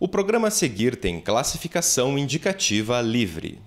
O programa a seguir tem classificação indicativa livre.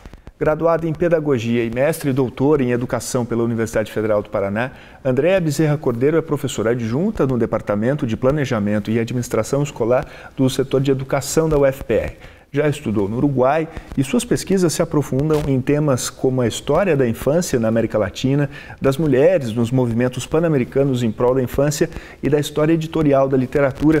Graduada em Pedagogia e mestre e doutor em Educação pela Universidade Federal do Paraná, Andréa Bezerra Cordeiro é professora adjunta no Departamento de Planejamento e Administração Escolar do setor de Educação da UFPR. Já estudou no Uruguai e suas pesquisas se aprofundam em temas como a história da infância na América Latina, das mulheres nos movimentos pan-americanos em prol da infância e da história editorial da literatura,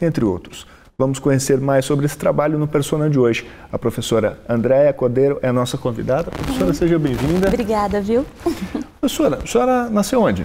entre outros. Vamos conhecer mais sobre esse trabalho no Persona de hoje. A professora Andréa Cordeiro é a nossa convidada. Professora, seja bem-vinda. Obrigada, viu? Professora, a senhora nasceu onde?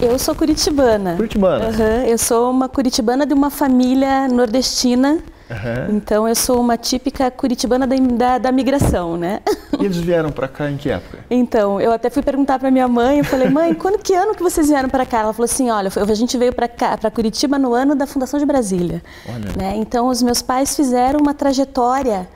Eu sou curitibana. Curitibana? Uhum. Eu sou uma curitibana de uma família nordestina Uhum. Então eu sou uma típica curitibana da, da, da migração, né? E eles vieram para cá em que época? Então, eu até fui perguntar para minha mãe, eu falei, mãe, quando que ano que vocês vieram para cá? Ela falou assim, olha, a gente veio para cá, para Curitiba no ano da fundação de Brasília. Olha. Né? Então os meus pais fizeram uma trajetória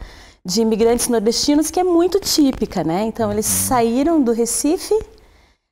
de imigrantes nordestinos que é muito típica, né? Então eles uhum. saíram do Recife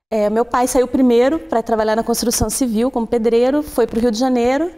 é, meu pai saiu primeiro para trabalhar na construção civil como pedreiro, foi para o Rio de Janeiro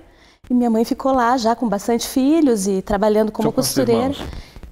e minha mãe ficou lá já com bastante filhos e trabalhando como costureira.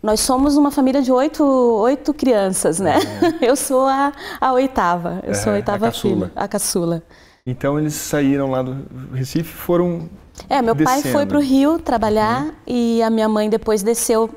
Nós somos uma família de oito, oito crianças, né? Uhum. Eu sou a, a oitava. Eu uhum, sou a oitava a filha, a caçula. Então eles saíram lá do Recife foram. É, meu descendo. pai foi para o Rio trabalhar uhum. e a minha mãe depois desceu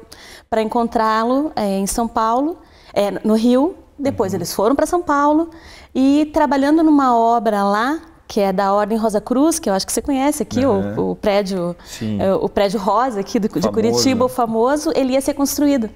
para encontrá-lo é, em São Paulo, é, no Rio. Depois uhum. eles foram para São Paulo e trabalhando numa obra lá, que é da Ordem Rosa Cruz, que eu acho que você conhece aqui, uhum. o, o, prédio, é, o prédio rosa aqui do, de Curitiba, o famoso, ele ia ser construído.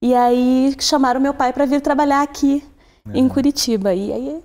E aí chamaram meu pai para vir trabalhar aqui uhum. em Curitiba. E aí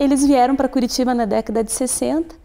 eles vieram para Curitiba na década de 60.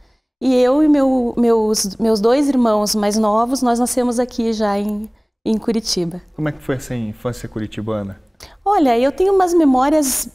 E eu e meu, meus, meus dois irmãos mais novos, nós nascemos aqui já em, em Curitiba. Como é que foi essa infância curitibana? Olha, eu tenho umas memórias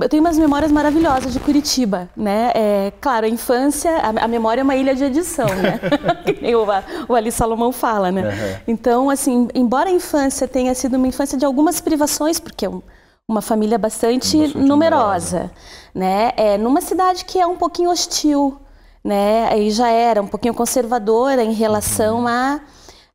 eu tenho umas memórias maravilhosas de Curitiba, né? É, claro, a infância, a, a, memória é uma ilha de edição, né? que o, o Ali Salomão fala, né? Uhum. Então, assim, embora a infância tenha sido uma infância de algumas privações, porque é um, uma família bastante, bastante numerosa, numerosa, né? É numa cidade que é um pouquinho hostil, né? Aí já era um pouquinho conservadora em relação uhum. a,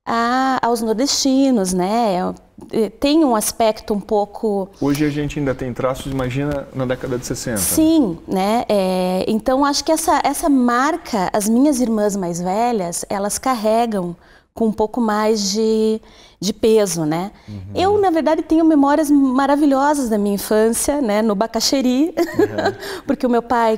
a, aos nordestinos, né? Eh, tem um aspecto um pouco. Hoje a gente ainda tem traços, imagina na década de 60. Sim, né? É, então acho que essa, essa marca, as minhas irmãs mais velhas, elas carregam com um pouco mais de, de peso, né? Uhum. Eu, na verdade, tenho memórias maravilhosas da minha infância, né? No Bacaxeri, uhum. porque o meu pai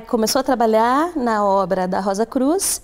começou a trabalhar na obra da Rosa Cruz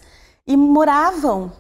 e moravam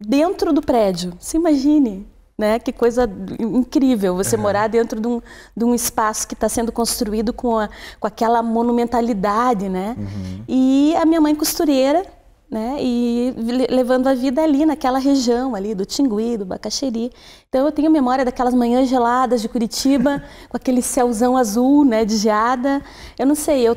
dentro do prédio. Se imagine, né? Que coisa incrível você uhum. morar dentro de um, de um espaço que está sendo construído com, a, com aquela monumentalidade, né? Uhum. E a minha mãe costureira, né? E levando a vida ali naquela região ali do Tingui, do Bacaxeri. Então eu tenho memória daquelas manhãs geladas de Curitiba, com aquele céuzão azul, né? De geada. Eu não sei, eu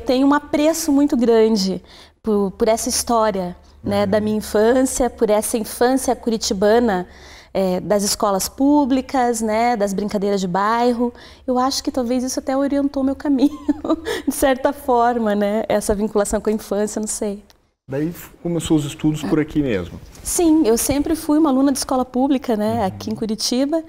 tenho um apreço muito grande por, por essa história, né? Da uhum. minha infância, por essa infância curitibana é, das escolas públicas, né, das brincadeiras de bairro. Eu acho que talvez isso até orientou meu caminho, de certa forma, né, essa vinculação com a infância, não sei. Daí começou os estudos por aqui mesmo? Sim, eu sempre fui uma aluna de escola pública, né, uhum. aqui em Curitiba,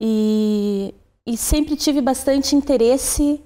e, e sempre tive bastante interesse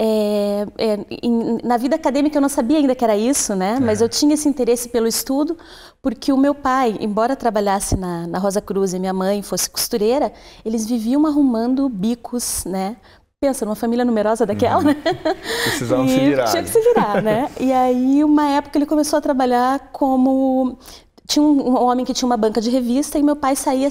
é, é, em, na vida acadêmica eu não sabia ainda que era isso, né? É. Mas eu tinha esse interesse pelo estudo, porque o meu pai, embora trabalhasse na, na Rosa Cruz e minha mãe fosse costureira, eles viviam arrumando bicos, né? Pensa, numa família numerosa daquela, uhum. né? Precisavam se virar. Tinha que se virar, né? E aí, uma época, ele começou a trabalhar como... Tinha um, um homem que tinha uma banca de revista e meu pai saía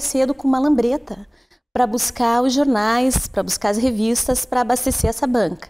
cedo com uma lambreta para buscar os jornais, para buscar as revistas, para abastecer essa banca.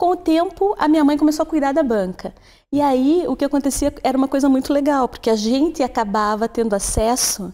Com o tempo, a minha mãe começou a cuidar da banca. E aí, o que acontecia era uma coisa muito legal, porque a gente acabava tendo acesso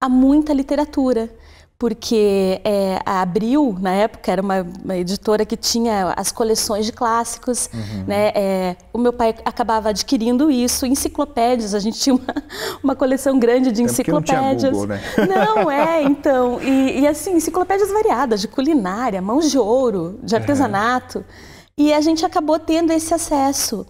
a muita literatura. porque é, a Abril, na época, era uma, uma, editora que tinha as coleções de clássicos. Uhum. Né? É, o meu pai acabava adquirindo isso, enciclopédias. A gente tinha uma, uma coleção grande de enciclopédias. Não, Google, né? não, é, então. E, e, assim, enciclopédias variadas, de culinária, mãos de ouro, de artesanato. Uhum. E a gente acabou tendo esse acesso.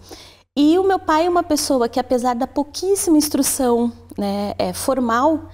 E o meu pai é uma pessoa que, apesar da pouquíssima instrução né, é, formal,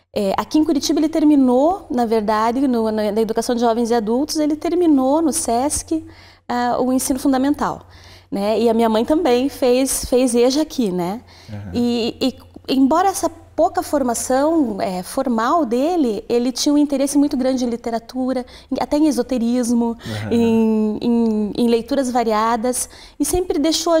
é, aqui em Curitiba ele terminou, na verdade, no, na, na, educação de jovens e adultos, ele terminou no SESC uh, o ensino fundamental. Né? E a minha mãe também fez, fez EJA aqui, né? Uhum. E, e, embora essa pouca formação é, formal dele, ele tinha um interesse muito grande em literatura, até em esoterismo, uhum. em, em, em leituras variadas, e sempre deixou a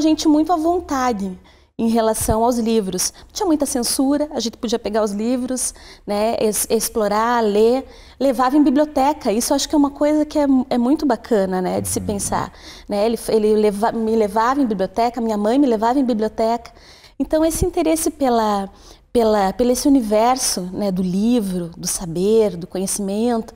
gente muito à vontade em relação aos livros. Tinha muita censura, a gente podia pegar os livros, né, explorar, ler, levava em biblioteca. Isso acho que é uma coisa que é, é muito bacana, né, de se uhum. pensar. Né? Ele, ele leva, me levava em biblioteca, minha mãe me levava em biblioteca. Então esse interesse pela, pela, pelo esse universo né, do livro, do saber, do conhecimento,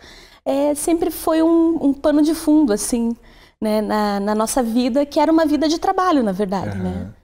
é, sempre foi um, um pano de fundo assim, né, na, na, nossa vida, que era uma vida de trabalho, na verdade, uhum. né?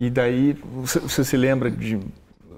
E daí, você, você se lembra de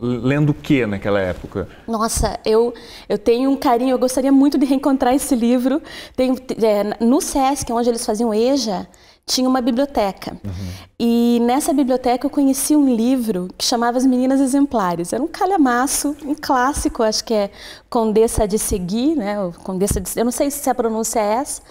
lendo o que naquela época? Nossa, eu, eu tenho um carinho, eu gostaria muito de reencontrar esse livro. Tem, é, no SESC, onde eles faziam EJA, tinha uma biblioteca. Uhum. E nessa biblioteca eu conheci um livro que chamava As Meninas Exemplares. Era um calhamaço, um clássico, acho que é Condessa de Segui, né? Condessa de, eu não sei se a pronúncia é essa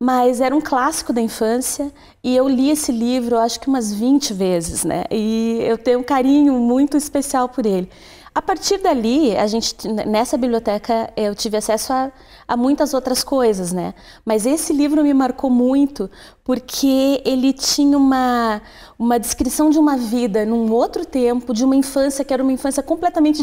mas era um clássico da infância e eu li esse livro acho que umas 20 vezes, né? E eu tenho um carinho muito especial por ele. A partir dali, a gente nessa biblioteca eu tive acesso a, a, muitas outras coisas, né? Mas esse livro me marcou muito porque ele tinha uma uma descrição de uma vida num outro tempo, de uma infância que era uma infância completamente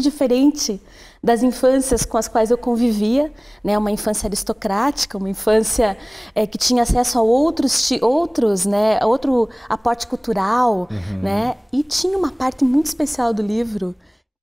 diferente das infâncias com as quais eu convivia, né? Uma infância aristocrática, uma infância é, que tinha acesso a outros outros, né? A outro aporte cultural, uhum. né? E tinha uma parte muito especial do livro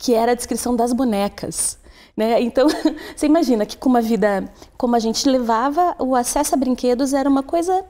que era a descrição das bonecas. Né? Então, você imagina que com uma vida como a gente levava, o acesso a brinquedos era uma coisa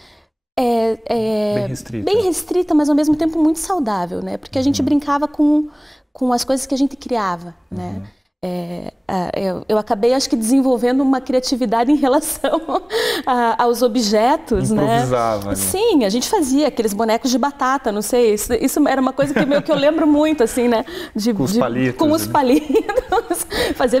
é, é, bem, restrita. bem, restrita. mas ao mesmo tempo muito saudável, né? Porque a gente uhum. brincava com, com as coisas que a gente criava, né? Uhum. né? É, eu, eu, acabei, acho que, desenvolvendo uma criatividade em relação a, aos objetos, né? Improvisava, né? Sim, a gente fazia aqueles bonecos de batata, não sei, isso, isso era uma coisa que, meu, que eu lembro muito, assim, né? De, com os de, palitos. Com os né? palitos, fazer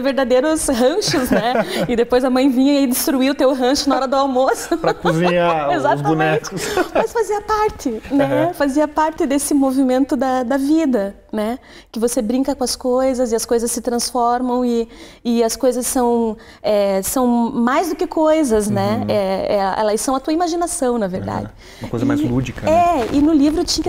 verdadeiros ranchos, né? E depois a mãe vinha e destruía o teu rancho na hora do almoço. Para cozinhar os bonecos. Mas fazia parte, né? Fazia parte desse movimento da, da vida, né? Que você brinca com as coisas e as coisas se transformam e, e as coisas são, é, são mais do que coisas, né? uhum. né? É, é, elas são a tua imaginação, na verdade. É, uma coisa mais e, lúdica. Né? É, e no livro tinha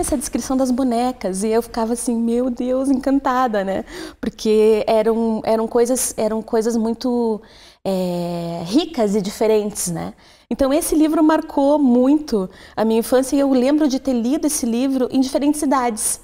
essa descrição das bonecas e eu ficava assim, meu Deus, encantada, né? Porque eram, eram, coisas, eram coisas muito é, ricas e diferentes, né? Então esse livro marcou muito a minha infância e eu lembro de ter lido esse livro em diferentes cidades.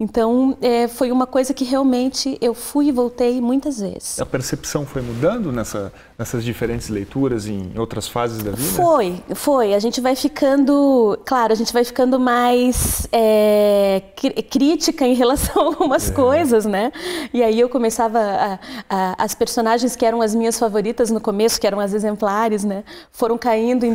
Então, é, foi uma coisa que realmente eu fui e voltei muitas vezes. A percepção foi mudando nessa, nessas diferentes leituras em outras fases da vida? Foi, foi. A gente vai ficando, claro, a gente vai ficando mais é, crítica em relação a algumas é. coisas, né? E aí eu começava, a, a, as personagens que eram as minhas favoritas no começo, que eram as exemplares, né? Foram caindo em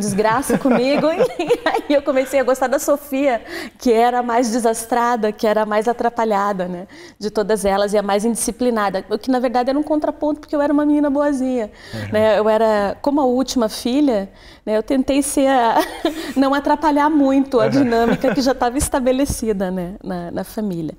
desgraça comigo e aí eu comecei a gostar da Sofia, que era a mais desastrada, que era a mais atrapalhada, né? De todas elas e a mais indisciplinada. O que na verdade era um contraponto porque eu era uma menina boazinha, uhum. né? Eu era como a última filha, né? Eu tentei ser a... não atrapalhar muito a dinâmica que já estava estabelecida, né? Na, na família.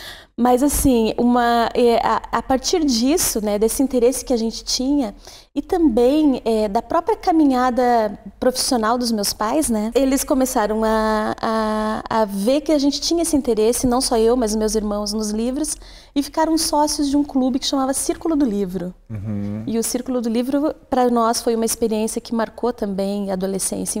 Mas assim, uma, é, a, partir disso, né, desse interesse que a gente tinha e também é, da própria caminhada profissional dos meus pais, né, eles começaram a, a, a, ver que a gente tinha esse interesse, não só eu, mas meus irmãos nos livros, e ficaram sócios de um clube que chamava Círculo do Livro. Uhum. E o Círculo do Livro, para nós, foi uma experiência que marcou também a adolescência e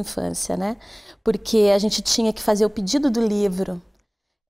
infância, né? Porque a gente tinha que fazer o pedido do livro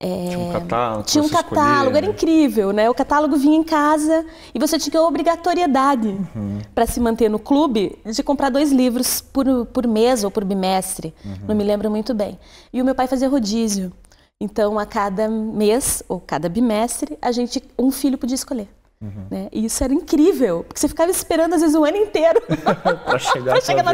É, tinha um catálogo. Tinha um catálogo, escolher, era né? incrível, né? O catálogo vinha em casa e você tinha a obrigatoriedade uhum. para se manter no clube de comprar dois livros por, por mês ou por bimestre, uhum. não me lembro muito bem. E o meu pai fazia rodízio. Então, a cada mês ou cada bimestre, a gente um filho podia escolher. Uhum. Né? E isso era incrível, porque você ficava esperando às vezes um ano inteiro para chegar, chegar na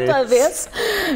tua vez.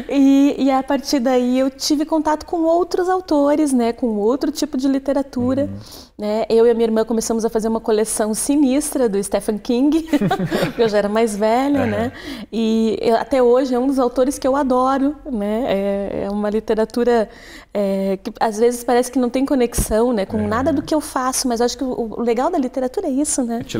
E, e, a partir daí eu tive contato com outros autores, né? com outro tipo de literatura. Uhum. Né? Eu e a minha irmã começamos a fazer uma coleção sinistra do Stephen King, eu já era mais velha, uhum. né? E eu, até hoje é um dos autores que eu adoro, né? É, é uma literatura é, que às vezes parece que não tem conexão, né? Com nada do que eu faço, mas acho que o, o legal da literatura é isso, né?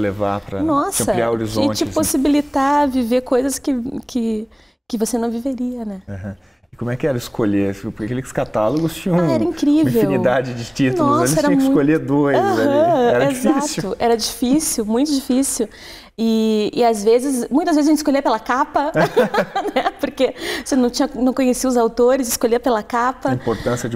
Levar para ampliar horizontes. E te possibilitar viver coisas que, que, que você não viveria, né? Uhum. E como é que era escolher? Porque aqueles catálogos tinham ah, uma infinidade de títulos, Nossa, eles tinham muito... que escolher dois. Uhum, ali. Era exato. difícil. Era difícil, muito difícil. E, e às vezes, muitas vezes a gente escolhia pela capa, né? porque você não, tinha, não conhecia os autores, escolhia pela capa. A importância de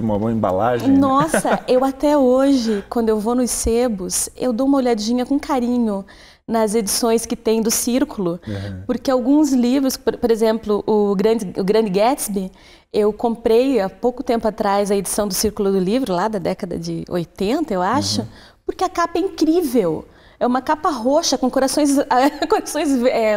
uma boa embalagem. Né? Nossa, né? eu até hoje, quando eu vou nos sebos, eu dou uma olhadinha com carinho nas edições que tem do Círculo, uhum. porque alguns livros, por, por, exemplo, o Grande, o Grande Gatsby, eu comprei há pouco tempo atrás a edição do Círculo do Livro, lá da década de 80, eu acho, uhum. porque a capa é incrível. É uma capa roxa com corações, corações é,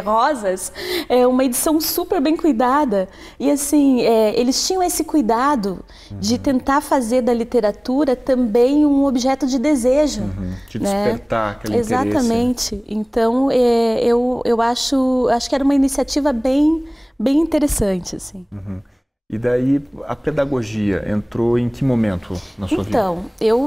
rosas. É uma edição super bem cuidada. E assim, é, eles tinham esse cuidado uhum. de tentar fazer da literatura também um objeto de desejo. Uhum. De né? despertar aquele Exatamente. Interesse. Então, é, eu, eu acho, acho que era uma iniciativa bem, bem interessante. Assim. Uhum. E daí a pedagogia entrou em que momento na sua então, vida? Então, eu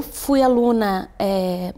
fui aluna é,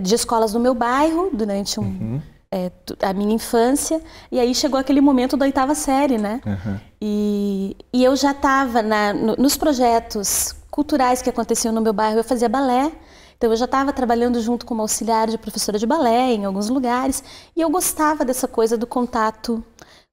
de escolas do meu bairro durante um, uhum. é, a minha infância e aí chegou aquele momento da oitava série, né? Uhum. E, e eu já estava no, nos projetos culturais que aconteciam no meu bairro, eu fazia balé. Então eu já estava trabalhando junto com uma auxiliar de professora de balé em alguns lugares e eu gostava dessa coisa do contato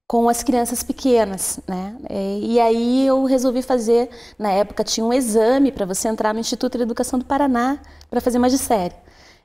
com as crianças pequenas, né? E aí eu resolvi fazer, na época tinha um exame para você entrar no Instituto de Educação do Paraná para fazer magistério.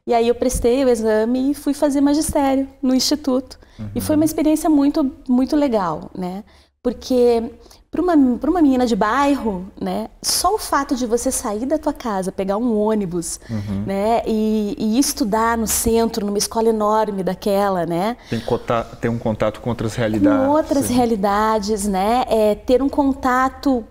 E aí eu prestei o exame e fui fazer magistério no instituto. Uhum. E foi uma experiência muito muito legal, né? Porque para uma, uma menina de bairro, né, só o fato de você sair da tua casa, pegar um ônibus, uhum. né, e, e, estudar no centro, numa escola enorme daquela, né? Tem contato, ter um contato com outras realidades. Com outras sim. realidades, né? É, ter um contato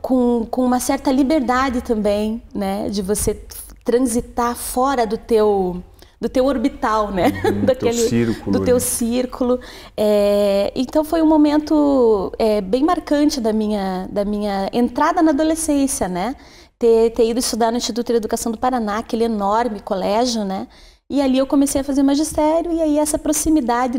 com, com uma certa liberdade também, né? De você transitar fora do teu do teu orbital, né? Uhum, Daquele, teu círculo, do teu né? círculo. É, então foi um momento é, bem marcante da minha, da minha entrada na adolescência, né? Ter, ter ido estudar no Instituto de Educação do Paraná, aquele enorme colégio, né? E ali eu comecei a fazer magistério e aí essa proximidade,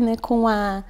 né, com a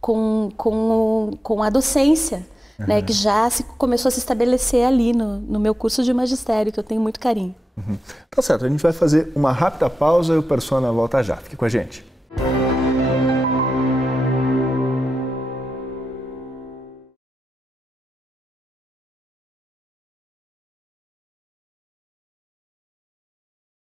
com, com, com a docência, uhum. né, que já se, começou a se estabelecer ali no, no meu curso de magistério, que eu tenho muito carinho. Uhum. Tá certo, a gente vai fazer uma rápida pausa e o Persona volta já. Fique com a gente.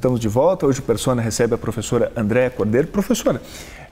Estamos de volta. Hoje o Persona recebe a professora Andréa Cordeiro. Professora,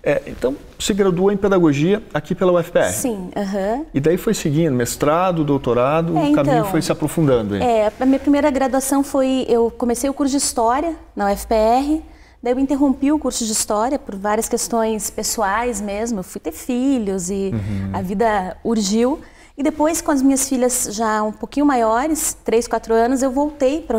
é, então se graduou em pedagogia aqui pela UFPR? Sim. Uhum. E daí foi seguindo mestrado, doutorado, é, o caminho então, foi se aprofundando. Hein? É, a minha primeira graduação foi, eu comecei o curso de História na UFPR, daí eu interrompi o curso de História por várias questões pessoais mesmo, eu fui ter filhos e uhum. a vida urgiu. E depois, com as minhas filhas já um pouquinho maiores, 3, 4 anos, eu voltei para a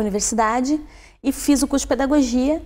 universidade e fiz o curso de pedagogia.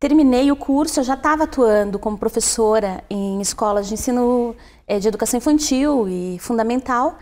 Terminei o curso, eu já estava atuando como professora em escolas de ensino é, de educação infantil e fundamental.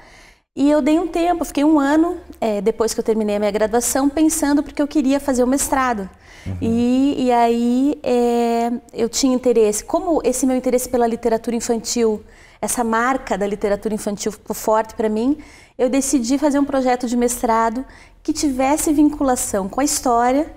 E eu dei um tempo, fiquei um ano é, depois que eu terminei a minha graduação pensando porque eu queria fazer o mestrado. Uhum. E, e, aí é, eu tinha interesse, como esse meu interesse pela literatura infantil, essa marca da literatura infantil ficou forte para mim, eu decidi fazer um projeto de mestrado que tivesse vinculação com a história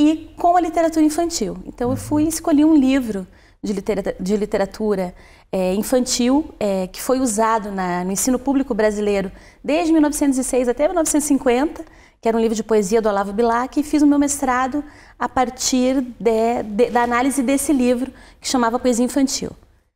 e com a literatura infantil. Então eu fui escolhi um livro de literatura, de literatura é, infantil é, que foi usado na, no ensino público brasileiro desde 1906 até 1950, que era um livro de poesia do Olavo Bilac, e fiz o meu mestrado a partir de, de, da análise desse livro que chamava Poesia Infantil.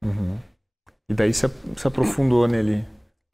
Uhum. E daí se aprofundou nele?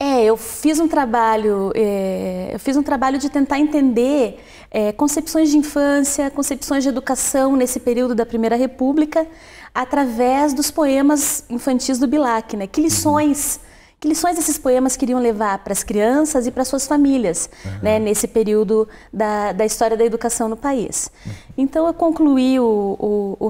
É, eu fiz um trabalho, é, eu fiz um trabalho de tentar entender é, concepções de infância, concepções de educação nesse período da Primeira República, através dos poemas infantis do Bilac, né? Que lições, que lições esses poemas queriam levar para as crianças e para suas famílias, uhum. né? Nesse período da, da história da educação no país. Uhum. Então eu concluí o, o, o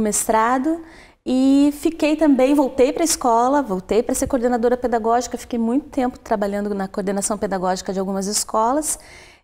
mestrado e fiquei também, voltei para a escola, voltei para ser coordenadora pedagógica, fiquei muito tempo trabalhando na coordenação pedagógica de algumas escolas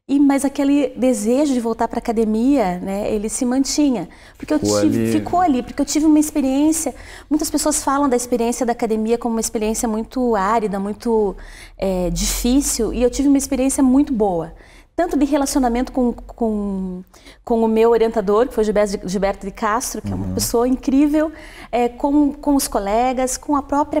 e, mas aquele desejo de voltar para a academia, né, ele se mantinha. Porque eu ficou tive, ali. ficou ali, porque eu tive uma experiência. Muitas pessoas falam da experiência da academia como uma experiência muito árida, muito é, difícil, e eu tive uma experiência muito boa. Tanto de relacionamento com, com, com o meu orientador, que foi Gilberto, Gilberto de Castro, que uhum. é uma uhum. pessoa incrível, é, com, com os colegas, com a própria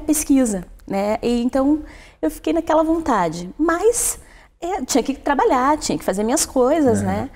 pesquisa. Né? E, então, eu fiquei naquela vontade. Mas é, tinha que trabalhar, tinha que fazer minhas coisas, é. né?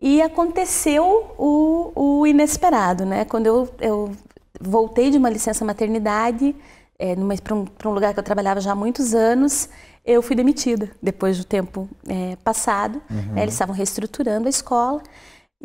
E aconteceu o, o, inesperado, né? Quando eu, eu voltei de uma licença maternidade é, para um, um, lugar que eu trabalhava já há muitos anos, eu fui demitida depois do tempo é, passado. Uhum. Né? Eles estavam reestruturando a escola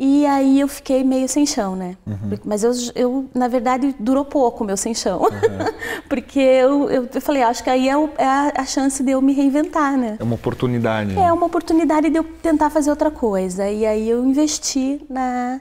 e aí eu fiquei meio sem chão, né? Uhum. Mas eu, eu, na verdade, durou pouco o meu sem chão. Uhum. Porque eu, eu, eu, falei, acho que aí é, o, é a, a, chance de eu me reinventar, né? É uma oportunidade. É uma oportunidade de eu tentar fazer outra coisa. E aí eu investi na,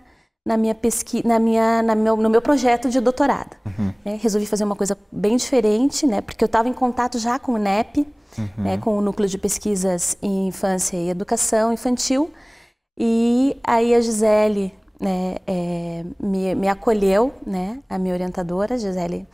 na minha pesquisa, na minha, na meu, no meu projeto de doutorado. Uhum. Né? Resolvi fazer uma coisa bem diferente, né? Porque eu estava em contato já com o NEP, uhum. né? com o Núcleo de Pesquisas em Infância e Educação Infantil, e aí a Gisele né, é, me, me, acolheu, né, a minha orientadora, a Gisele,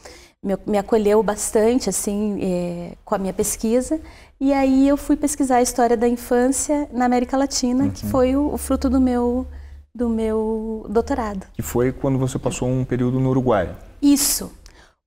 me, me acolheu bastante assim é, com a minha pesquisa. E aí eu fui pesquisar a história da infância na América Latina, uhum. que foi o, o, fruto do meu, do meu doutorado. Que foi quando você passou um período no Uruguai. Isso.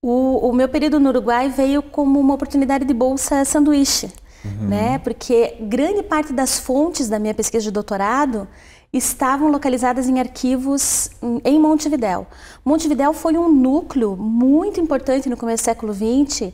O, o meu período no Uruguai veio como uma oportunidade de bolsa sanduíche uhum. né? Porque grande parte das fontes da minha pesquisa de doutorado estavam localizadas em arquivos em Montevidéu. Montevidéu foi um núcleo muito importante no começo do século XX,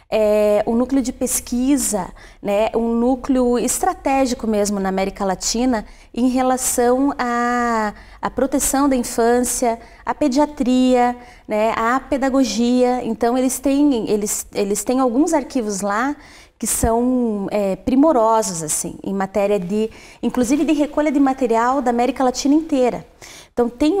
é, um núcleo de pesquisa, né, um núcleo estratégico mesmo na América Latina em relação à, à proteção da infância, à pediatria, né, à pedagogia. Então eles têm, eles, eles têm alguns arquivos lá que são é, primorosos assim em matéria de, inclusive de recolha de material da América Latina inteira. Então tem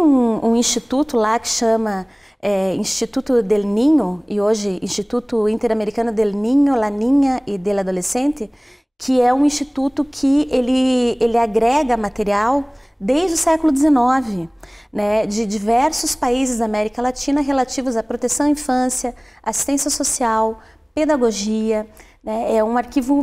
um, um instituto lá que chama é, Instituto del Niño e hoje Instituto Interamericano del Niño, La Niña e del Adolescente, que é um instituto que ele ele agrega material desde o século XIX, né, de diversos países da América Latina relativos à proteção à infância, assistência social, pedagogia, né? É um arquivo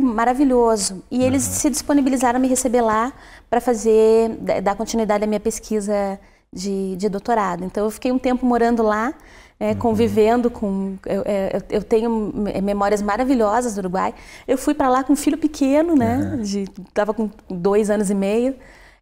maravilhoso. E eles uhum. se disponibilizaram a me receber lá para fazer, dar continuidade à minha pesquisa de, de doutorado. Então, eu fiquei um tempo morando lá, né, uhum. convivendo com. Eu, eu, eu, tenho memórias maravilhosas do Uruguai. Eu fui para lá com um filho pequeno, né? Estava com dois anos e meio.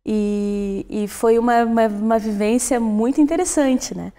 E, e foi uma, uma, uma vivência muito interessante, né?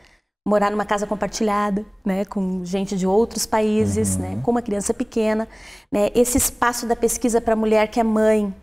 morar numa casa compartilhada, né, com gente de outros países, né, uhum. né, com uma criança pequena, né, esse espaço da pesquisa para a mulher que é mãe,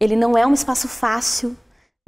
ele não é um espaço fácil,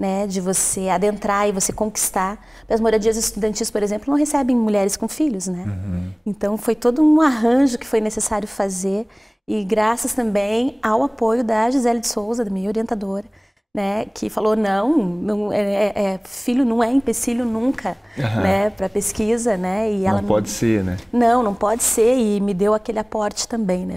né, de você adentrar e você conquistar. As moradias estudantis, por exemplo, não recebem mulheres com filhos, né? Uhum. Então foi todo um arranjo que foi necessário fazer e graças também ao apoio da Gisele de Souza, da minha orientadora, né, que falou não, não é, é, é filho não é empecilho nunca, uhum. né, para pesquisa, né, e ela não pode me... ser, né? Não, não pode ser e me deu aquele aporte também, né,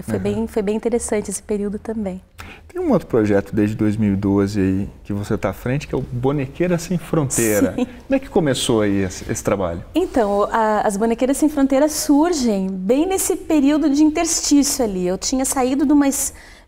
foi uhum. bem, foi bem interessante esse período também. Tem um outro projeto desde 2012 aí que você está à frente que é o Bonequeira Sem Fronteira. Sim. Como é que começou aí esse, esse trabalho? Então, a, as Bonequeiras Sem Fronteira surgem bem nesse período de interstício ali. Eu tinha saído de,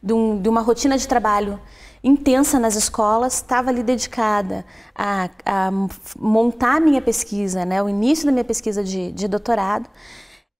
de, um, de uma rotina de trabalho intensa nas escolas, estava ali dedicada a, a, montar a minha pesquisa, né, o início da minha pesquisa de, de doutorado,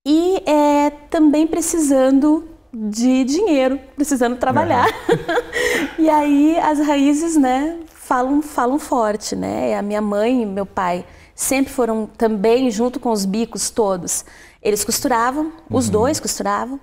e é, também precisando de dinheiro, precisando trabalhar. Uhum. e aí as raízes, né, falam, falam forte, né? A minha mãe e meu pai sempre foram também, junto com os bicos todos, eles costuravam, uhum. os dois costuravam,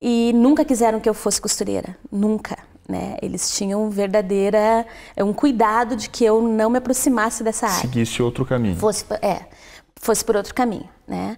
e nunca quiseram que eu fosse costureira, nunca. Né? Eles tinham verdadeira é, um cuidado de que eu não me aproximasse dessa área. Seguisse outro caminho. Fosse, é, fosse por outro caminho, né?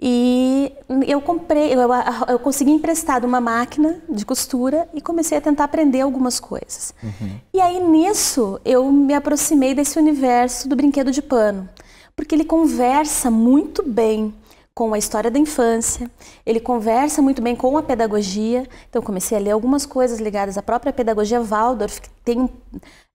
E eu comprei, eu, eu consegui emprestado uma máquina de costura e comecei a tentar aprender algumas coisas. Uhum. E aí nisso eu me aproximei desse universo do brinquedo de pano, porque ele conversa muito bem com a história da infância, ele conversa muito bem com a pedagogia. Então comecei a ler algumas coisas ligadas à própria pedagogia Waldorf, que tem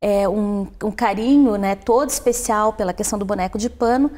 é, um, um carinho, né, todo especial pela questão do boneco de pano.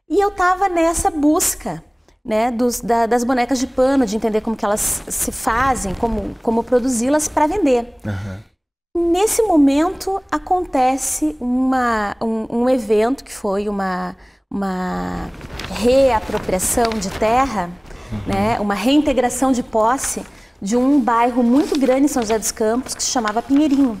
E eu estava nessa busca né, dos, da, das bonecas de pano, de entender como que elas se fazem, como, como produzi-las para vender. Uhum. Nesse momento acontece uma, um, um, evento que foi uma, uma reapropriação de terra, uhum. né, uma reintegração de posse de um bairro muito grande em São José dos Campos que se chamava Pinheirinho.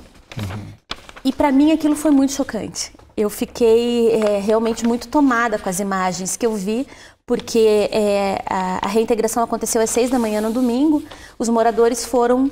Uhum. E para mim aquilo foi muito chocante. Eu fiquei é, realmente muito tomada com as imagens que eu vi, porque é, a, a, reintegração aconteceu às seis da manhã no domingo, os moradores foram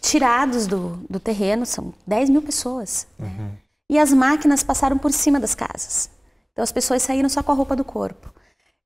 tirados do, do terreno, são 10 mil pessoas. Uhum. E as máquinas passaram por cima das casas. Então as pessoas saíram só com a roupa do corpo.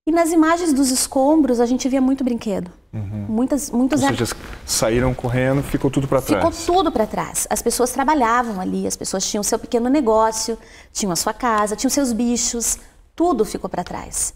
E nas imagens dos escombros a gente via muito brinquedo. Uhum. Muitas, muitos Ou seja, saíram correndo, ficou tudo para trás. Ficou tudo para trás. As pessoas trabalhavam ali, as pessoas tinham seu pequeno negócio, tinham a sua casa, tinham seus bichos, tudo ficou para trás.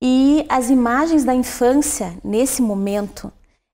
E as imagens da infância nesse momento,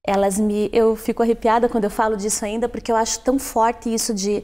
elas me, eu fico arrepiada quando eu falo disso ainda, porque eu acho tão forte isso de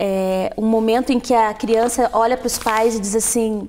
é, um momento em que a criança olha para os pais e diz assim: o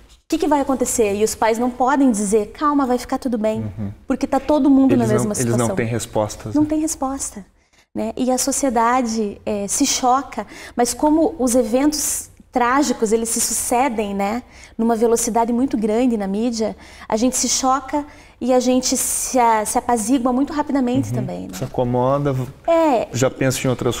que, que, vai acontecer? E os pais não podem dizer, calma, vai ficar tudo bem, uhum. porque está todo mundo eles na mesma não, situação. Eles não têm respostas. Não né? tem resposta. Né? E a sociedade é, se choca, mas como os eventos trágicos, eles se sucedem, né? Numa velocidade muito grande na mídia, a gente se choca e a gente se, se apazigua muito rapidamente uhum. também. Né? Se acomoda, é, já pensa em outras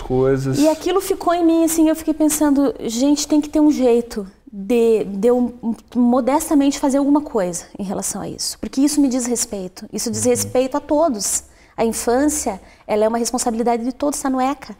coisas. E aquilo ficou em mim, assim, eu fiquei pensando, gente, tem que ter um jeito de, de eu modestamente fazer alguma coisa em relação a isso. Porque isso me diz respeito, isso diz uhum. respeito a todos. A infância, ela é uma responsabilidade de todos, está no ECA.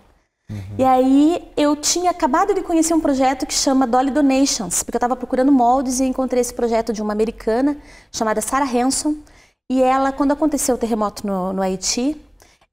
Uhum. E aí eu tinha acabado de conhecer um projeto que chama Dolly Donations, porque eu estava procurando moldes e encontrei esse projeto de uma americana chamada Sarah Hanson. E ela, quando aconteceu o terremoto no, no Haiti,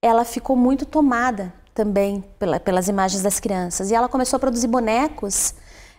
ela ficou muito tomada também pela, pelas imagens das crianças. E ela começou a produzir bonecos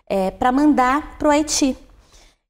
é, para mandar para o Haiti.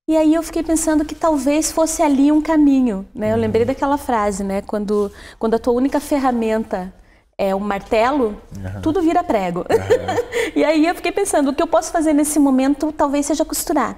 E aí eu fiquei pensando que talvez fosse ali um caminho, né? Eu lembrei daquela frase, né? Quando, quando a tua única ferramenta é um martelo, uhum. tudo vira prego. Uhum. e aí eu fiquei pensando, o que eu posso fazer nesse momento talvez seja costurar.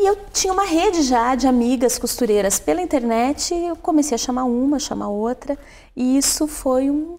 E eu tinha uma rede já de amigas costureiras pela internet, eu comecei a chamar uma, chamar outra, e isso foi um,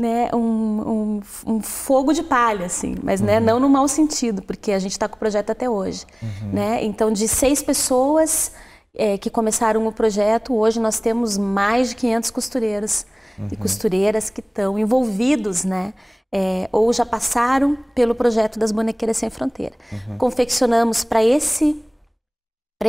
né, um, um, um fogo de palha, assim, mas né, uhum. né, não no mau sentido, porque a gente está com o projeto até hoje. Uhum. Né? Então, de seis pessoas é, que começaram o projeto, hoje nós temos mais de 500 costureiros uhum. e costureiras que estão envolvidos, né? É, ou já passaram pelo projeto das Bonequeiras Sem Fronteira. Uhum. Confeccionamos para esse,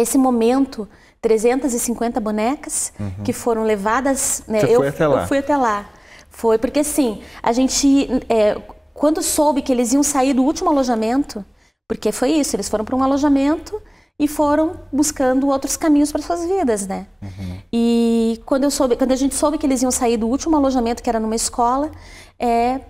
esse momento 350 bonecas uhum. que foram levadas. Né, Você eu, foi até lá? Eu fui até lá. Foi porque assim, a gente, é, quando soube que eles iam sair do último alojamento, porque foi isso, eles foram para um alojamento e foram buscando outros caminhos para suas vidas, né? Uhum. E quando eu soube, quando a gente soube que eles iam sair do último alojamento que era numa escola, é,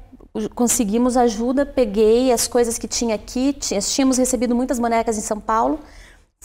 conseguimos ajuda, peguei as coisas que tinha aqui, tínhamos recebido muitas bonecas em São Paulo,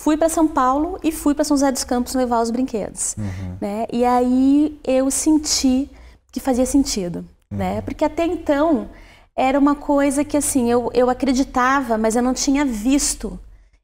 fui para São Paulo e fui para São José dos Campos levar os brinquedos, uhum. né? E aí eu senti que fazia sentido, né? uhum. né? Porque até então era uma coisa que assim eu, eu acreditava, mas eu não tinha visto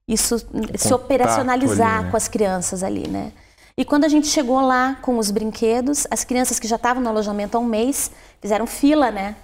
isso se operacionalizar ali, né? com as crianças ali, né? E quando a gente chegou lá com os brinquedos, as crianças que já estavam no alojamento há um mês fizeram fila, né?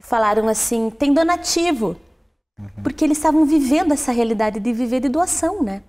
Falaram assim: tem donativo. Uhum. Porque eles estavam vivendo essa realidade de viver de doação, né?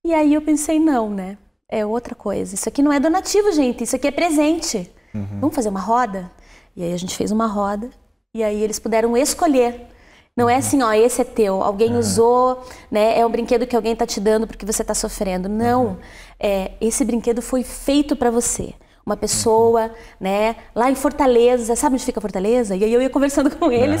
E aí eu pensei: não, né? É outra coisa. Isso aqui não é donativo, gente. Isso aqui é presente. Uhum. Vamos fazer uma roda? E aí a gente fez uma roda. E aí eles puderam escolher não é assim, ó, esse é teu, alguém uhum. usou, né? É um brinquedo que alguém está te dando porque você está sofrendo. Não, uhum. é, esse brinquedo foi feito para você. Uma pessoa, uhum. né, lá em Fortaleza, sabe onde fica Fortaleza? E aí eu ia conversando com eles,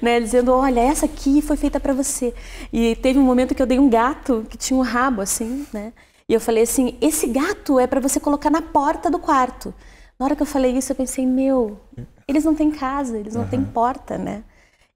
né, dizendo, olha, essa aqui foi feita para você. E teve um momento que eu dei um gato que tinha um rabo assim, né? E eu falei assim, esse gato é para você colocar na porta do quarto. Na hora que eu falei isso, eu pensei, meu, eles não têm casa, eles não têm porta, né?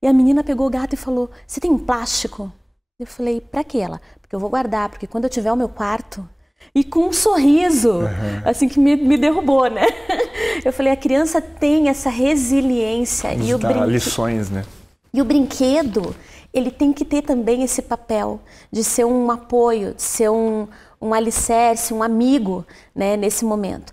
E a menina pegou o gato e falou: Você tem um plástico? Eu falei: Pra que ela? Porque eu vou guardar, porque quando eu tiver o meu quarto. E com um sorriso, uhum. assim que me, me derrubou, né? Eu falei: a criança tem essa resiliência. Nos e o brinquedo, lições, né? E o brinquedo, ele tem que ter também esse papel de ser um apoio, de ser um, um alicerce, um amigo né, nesse momento.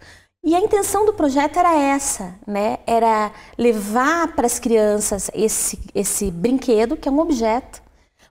E a intenção do projeto era essa, né? Era levar para as crianças esse, esse brinquedo, que é um objeto,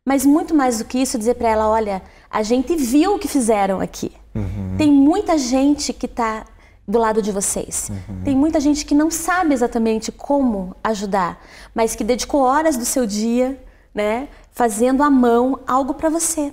mas muito mais do que isso, dizer para ela, olha, a gente viu o que fizeram aqui. Uhum. Tem muita gente que está do lado de vocês. Uhum. Tem muita gente que não sabe exatamente como ajudar, mas que dedicou horas do seu dia, né, fazendo à mão algo para você.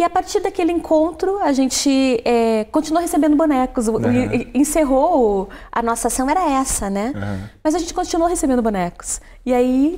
E a partir daquele encontro, a gente é, continuou recebendo bonecos. Uhum. Encerrou, a nossa ação era essa, né? Uhum. Mas a gente continuou recebendo bonecos. E aí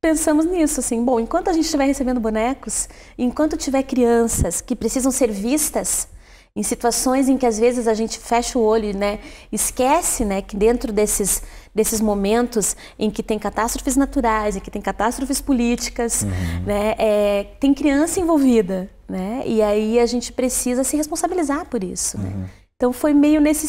pensamos nisso, assim, bom, enquanto a gente estiver recebendo bonecos, enquanto tiver crianças que precisam ser vistas, em situações em que às vezes a gente fecha o olho, né, esquece, né, que dentro desses desses momentos em que tem catástrofes naturais, em que tem catástrofes políticas, uhum. né, é, tem criança envolvida, né, e aí a gente precisa se responsabilizar por isso, né? uhum. né. Então foi meio nesse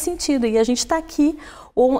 sentido e a gente está aqui.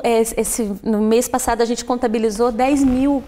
É, esse, no mês passado a gente contabilizou 10 mil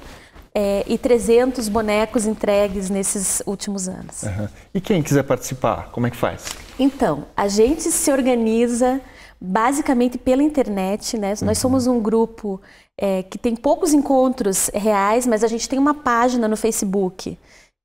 é, e 300 bonecos entregues nesses últimos anos. Uhum. E quem quiser participar, como é que faz? Então, a gente se organiza basicamente pela internet, né? Uhum. Nós somos um grupo é, que tem poucos encontros reais, mas a gente tem uma página no Facebook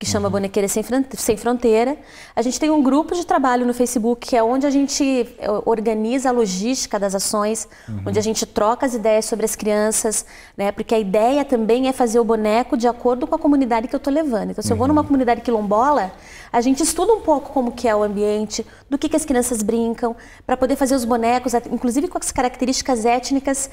que chama uhum. Bonequeira Sem Fronteira. A gente tem um grupo de trabalho no Facebook, que é onde a gente é, organiza a logística das ações, uhum. onde a gente troca as ideias sobre as crianças, né? Porque a ideia também é fazer o boneco de acordo com a comunidade que eu estou levando. Então, se eu vou numa uhum. comunidade quilombola, a gente estuda um pouco como que é o ambiente, do que, que as crianças brincam, para poder fazer os bonecos, inclusive com as características étnicas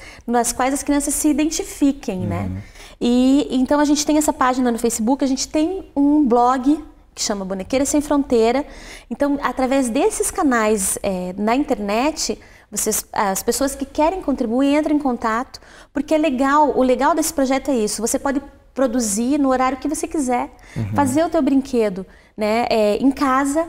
nas quais as crianças se identifiquem, né? Uhum. E então a gente tem essa página no Facebook, a gente tem um blog que chama Bonequeira Sem Fronteira. Então, através desses canais é, na internet, vocês, as pessoas que querem contribuir entram em contato, porque é legal. O legal desse projeto é isso. Você pode produzir no horário que você quiser, uhum. fazer o teu brinquedo, né, é, em casa,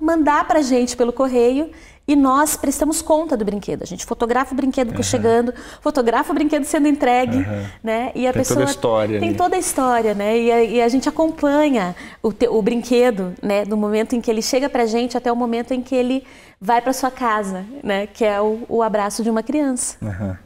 mandar para gente pelo correio e nós prestamos conta do brinquedo. A gente fotografa o brinquedo uhum. chegando, fotografa o brinquedo sendo entregue, uhum. né? E a tem pessoa toda a história tem ali. toda a história, né? E a, e a gente acompanha o, te, o, brinquedo, né? Do momento em que ele chega para a gente até o momento em que ele vai para sua casa, né? Que é o, o abraço de uma criança. Uhum.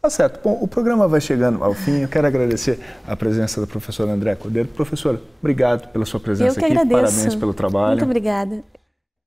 Tá certo. Bom, o programa vai chegando ao fim. Eu quero agradecer a presença da professora André Cordeiro. Professora, obrigado pela sua presença Eu que aqui. Agradeço. Parabéns pelo trabalho. Muito obrigada.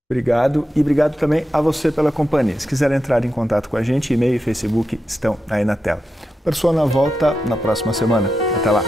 Obrigado e obrigado também a você pela companhia. Se quiser entrar em contato com a gente, e-mail e Facebook estão aí na tela. Persona volta na próxima semana. Até lá.